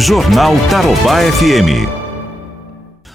Jornal Tarobá FM.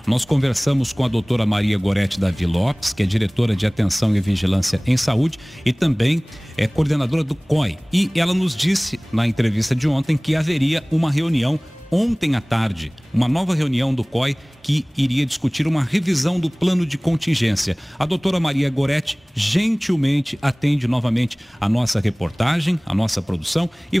Nós conversamos com a doutora Maria Gorete Davi Lopes, que é diretora de Atenção e Vigilância em Saúde e também é coordenadora do COI. E ela nos disse na entrevista de ontem que haveria uma reunião ontem à tarde uma nova reunião do COI que iria discutir uma revisão do plano de contingência. A doutora Maria Goretti gentilmente atende novamente a nossa reportagem, a nossa produção e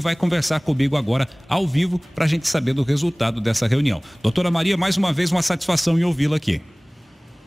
vai conversar comigo agora ao vivo para a gente saber do resultado dessa reunião. Doutora Maria, mais uma vez uma satisfação em ouvi-la aqui.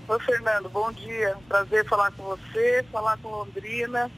Oi, Fernando, bom dia. Prazer falar com você, falar com Londrina.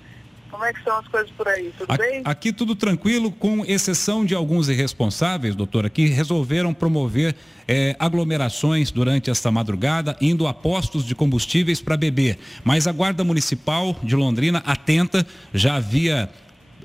Como é que são as coisas por aí? Tudo aqui, bem? Aqui tudo tranquilo, com exceção de alguns irresponsáveis, doutora, que resolveram promover eh, aglomerações durante esta madrugada, indo a postos de combustíveis para beber. Mas a Guarda Municipal de Londrina, atenta, já havia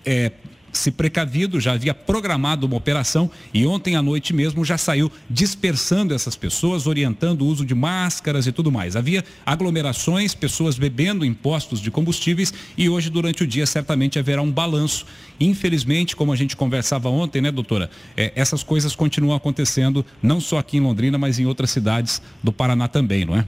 eh, se precavido, já havia programado uma operação e ontem à noite mesmo já saiu dispersando essas pessoas, orientando o uso de máscaras e tudo mais. Havia aglomerações, pessoas bebendo em postos de combustíveis e hoje durante o dia certamente haverá um balanço. Infelizmente, como a gente conversava ontem, né, doutora, é, essas coisas continuam acontecendo não só aqui em Londrina, mas em outras cidades do Paraná também, não é?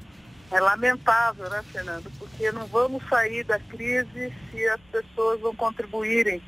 É lamentável, né, Fernando? Porque não vamos sair da crise se as pessoas não contribuírem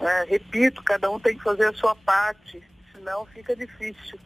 é, repito, cada um tem que fazer a sua parte, senão fica difícil.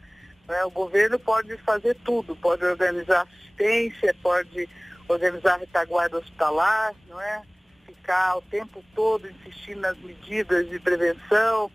É, o governo pode fazer tudo, pode organizar assistência, pode organizar retaguarda hospitalar, não é? Ficar o tempo todo insistindo nas medidas de prevenção,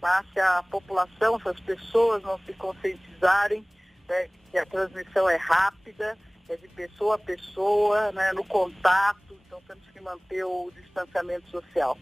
mas se a população, se as pessoas não se conscientizarem né, que a transmissão é rápida, é de pessoa a pessoa, né, no contato, então temos que manter o distanciamento social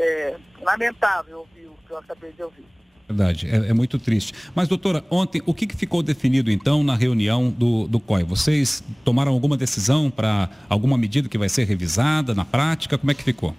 é, lamentável ouvir o que eu acabei de ouvir. Verdade, é, é, muito triste. Mas, doutora, ontem, o que, que ficou definido, então, na reunião do, do COI? Vocês tomaram alguma decisão para alguma medida que vai ser revisada na prática? Como é que ficou?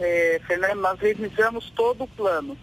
É, Fernando, nós revisamos todo o plano.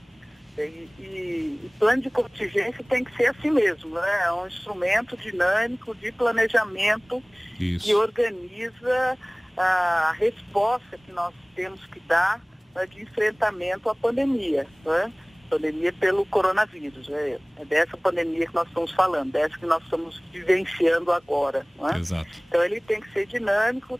E, e, e, plano de contingência tem que ser assim mesmo, né? É um instrumento dinâmico de planejamento Isso. que organiza a resposta que nós temos que dar né, de enfrentamento à pandemia, né? pandemia pelo coronavírus. É, é, dessa pandemia que nós estamos falando, dessa que nós estamos vivenciando agora. Né? Então ele tem que ser dinâmico,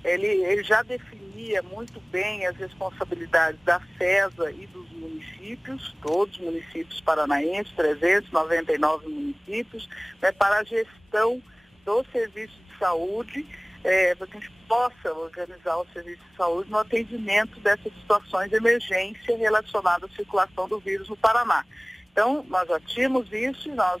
ele, ele já definia muito bem as responsabilidades da FESA e dos municípios, todos os municípios paranaenses, 399 municípios, né, para a gestão do serviço de saúde é, para que a gente possa organizar o serviço de saúde no atendimento dessas situações de emergência relacionadas à circulação do vírus no Paraná. Então, nós já tínhamos isso e nós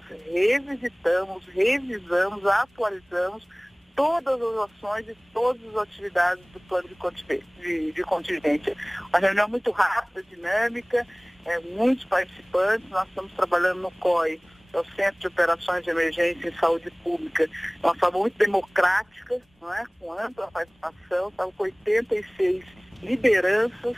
revisitamos, revisamos, atualizamos todas as ações e todas as atividades do plano de, de contingência. Uma reunião muito rápida, dinâmica, é, muitos participantes, nós estamos trabalhando no COI é o Centro de Operações de Emergência em Saúde Pública, é uma forma muito democrática, não é? com ampla participação, estava com 86 lideranças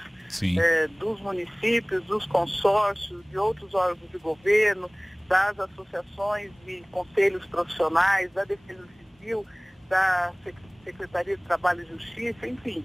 é, dos municípios, dos consórcios, de outros órgãos de governo, das associações e conselhos profissionais, da Defesa Civil, da Secretaria de Trabalho e Justiça, enfim,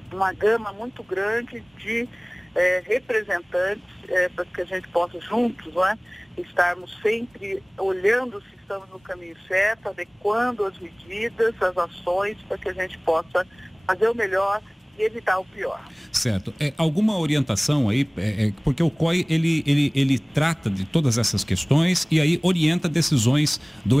uma gama muito grande de é, representantes é, para que a gente possa juntos não é, estarmos sempre olhando se estamos no caminho certo, adequando as medidas, as ações, para que a gente possa fazer o melhor e evitar o pior. Certo. É, alguma orientação aí, é, é, porque o COI ele, ele, ele trata de todas essas questões e aí orienta decisões do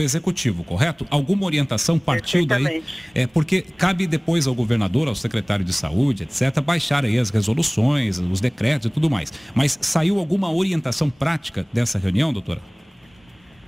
executivo, correto? Alguma orientação partiu daí? É, porque cabe depois ao governador, ao secretário de saúde, etc., baixar aí as resoluções, os decretos e tudo mais. Mas saiu alguma orientação prática dessa reunião, doutora?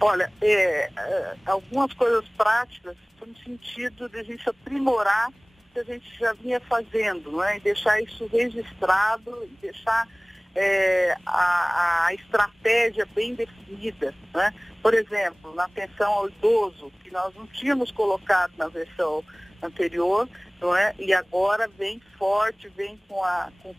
Olha, é, é algumas coisas práticas no sentido de a gente aprimorar que a gente já vinha fazendo, não é? E deixar isso registrado deixar é, a, a, estratégia bem definida. Né? Por exemplo, na atenção ao idoso, que nós não tínhamos colocado na versão anterior, não é? E agora vem forte, vem com, a, com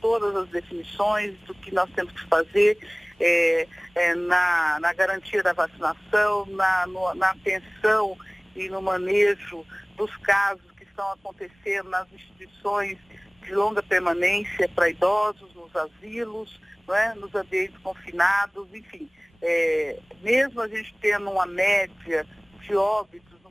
todas as definições do que nós temos que fazer é, é, na, na garantia da vacinação, na, no, na atenção e no manejo dos casos estão acontecendo nas instituições de longa permanência para idosos, nos asilos, é? nos ambientes confinados, enfim. é, mesmo a gente tendo uma média de óbitos no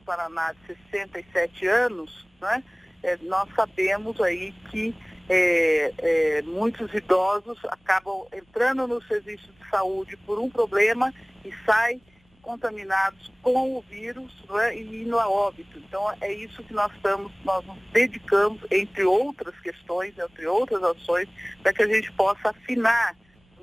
Paraná de 67 anos, né, é, nós sabemos aí que é, é, muitos idosos acabam entrando no serviço de saúde por um problema e saem contaminados com o vírus né, e indo a óbito. Então é isso que nós estamos, nós nos dedicamos, entre outras questões, entre outras ações, para que a gente possa afinar o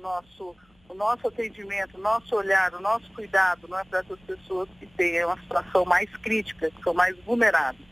nosso, o nosso atendimento, o nosso olhar, o nosso cuidado né, para essas pessoas que têm uma situação mais crítica, que são mais vulneráveis.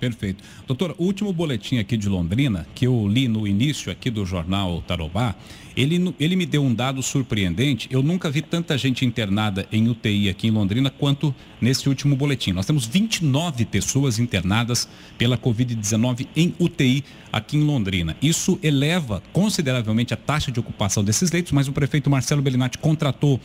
Perfeito. Doutora, o último boletim aqui de Londrina, que eu li no início aqui do jornal Tarobá, ele, ele me deu um dado surpreendente. Eu nunca vi tanta gente internada em UTI aqui em Londrina quanto nesse último boletim. Nós temos 29 pessoas internadas pela Covid-19 em UTI aqui em Londrina. Isso eleva consideravelmente a taxa de ocupação desses leitos, mas o prefeito Marcelo Bellinati contratou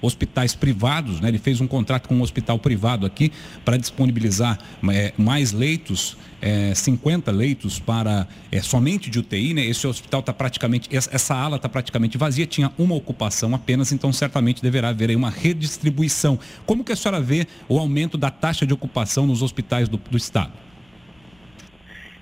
hospitais privados, né? ele fez um contrato com um hospital privado aqui para disponibilizar é, mais leitos é, 50 leitos para é, somente de UTI, né? Esse hospital está praticamente, essa ala está praticamente vazia, tinha uma ocupação apenas, então certamente deverá haver aí uma redistribuição. Como que a senhora vê o aumento da taxa de ocupação nos hospitais do, do estado?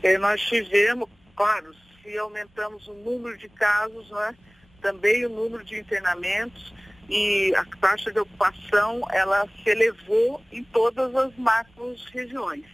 É, nós tivemos, claro, se aumentamos o número de casos, né? também o número de internamentos e a taxa de ocupação ela se elevou em todas as macros regiões.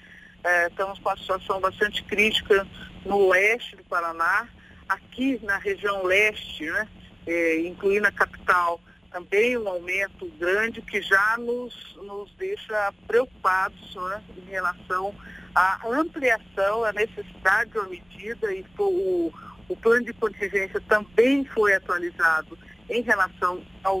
É, estamos com uma situação bastante crítica no oeste do Paraná, aqui na região leste, né, é, incluindo a capital, também um aumento grande que já nos, nos deixa preocupados né, em relação à ampliação, à necessidade de uma medida e o, o plano de contingência também foi atualizado em relação ao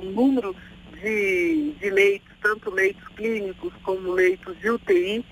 número de, de leitos, tanto leitos clínicos como leitos de UTI,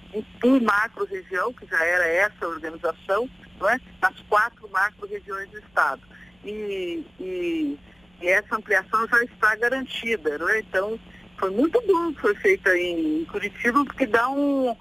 em macro-região, que já era essa organização, não é? nas quatro macro-regiões do Estado. E, e, e, essa ampliação já está garantida. Não é? Então, foi muito bom que foi feito em, em Curitiba, porque dá, um,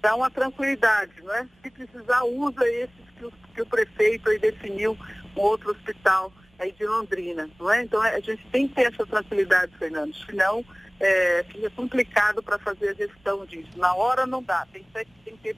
dá uma tranquilidade. Não é? Se precisar, usa esses que o, que o prefeito aí definiu um outro hospital aí de Londrina, não é? Então a gente tem que ter essa tranquilidade, Fernando, senão é, complicado para fazer a gestão disso. Na hora não dá, tem que, tem que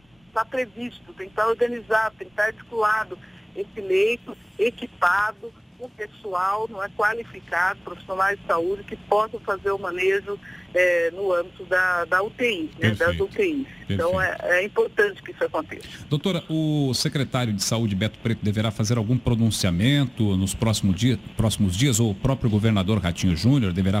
estar previsto, tem que estar organizado, tem que estar articulado esse leito, equipado, com pessoal não é qualificado, profissionais de saúde que possam fazer o manejo é, no âmbito da, da UTI, né, das UTIs. Então é, é, importante que isso aconteça. Doutora, o secretário de Saúde, Beto Preto, deverá fazer algum pronunciamento nos próximos, dia, próximos dias, ou o próprio governador Ratinho Júnior deverá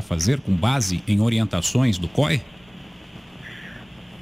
fazer com base em orientações do COI?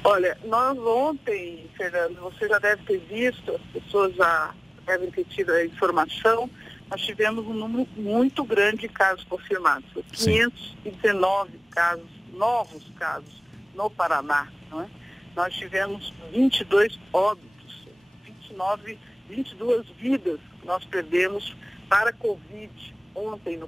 Olha, nós ontem, Fernando, você já deve ter visto, as pessoas já devem ter tido a informação, nós tivemos um número muito grande de casos confirmados. 519 casos, novos casos no Paraná. Não é? Nós tivemos 22 óbitos, 29, 22 vidas nós perdemos para Covid ontem no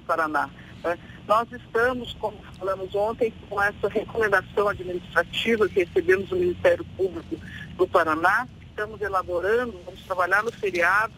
Paraná. É? Nós estamos, como falamos ontem, com essa recomendação administrativa que recebemos do Ministério Público do Paraná, estamos elaborando, vamos trabalhar no feriado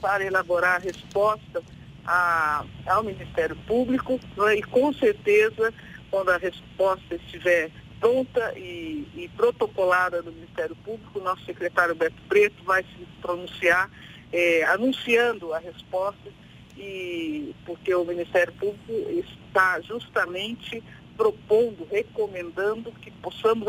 para elaborar a resposta a, ao Ministério Público né? e com certeza quando a resposta estiver pronta e, e, protocolada no Ministério Público, nosso secretário Beto Preto vai se pronunciar é, anunciando a resposta e porque o Ministério Público está justamente propondo, recomendando que possamos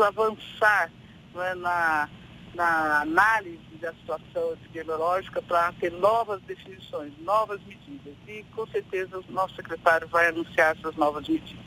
avançar é, na na análise da situação epidemiológica para ter novas definições, novas medidas. E, com certeza, o nosso secretário vai anunciar essas novas medidas.